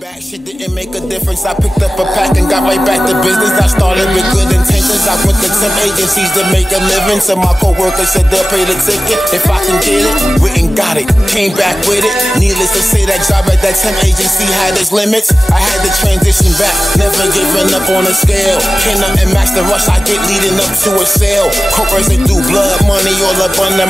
back, shit didn't make a difference. I picked up a pack and got right back to business. I started with good intentions. I went to some agencies to make a living. So my co-workers said they'll pay the ticket if I can get it. Went got it, came back with it. Needless to say, that job at that temp agency had its limits. I had to transition back, never giving up on a scale. Can't nothing match the rush I get leading up to a sale. Corporates they do blood money all up under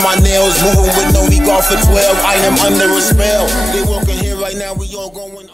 my nails. Moving with no regard for 12. I am under a spell. They walking here right now, we all going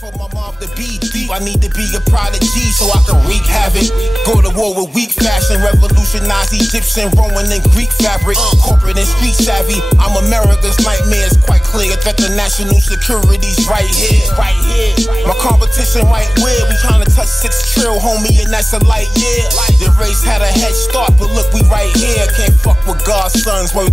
for my mom to be deep, I need to be a prodigy so I can wreak havoc. Go to war with weak fashion, revolutionize Egyptian, Roman, and Greek fabric. Corporate and street savvy, I'm America's nightmare. It's quite clear that the national security's right here, right here. My competition right where we trying to touch six trill, homie, and that's a light year. The race had a head start, but look, we right here. Can't fuck with God's sons, word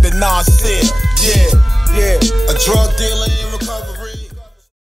the Nas said. Yeah,